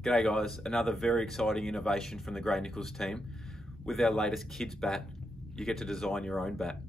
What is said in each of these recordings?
G'day guys, another very exciting innovation from the Gray Nicolls team. With our latest kids bat, you get to design your own bat.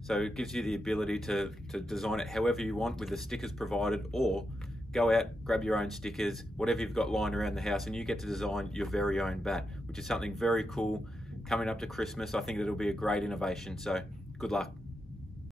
So it gives you the ability to, to design it however you want with the stickers provided or go out, grab your own stickers, whatever you've got lying around the house and you get to design your very own bat, which is something very cool coming up to Christmas. I think it'll be a great innovation. So good luck.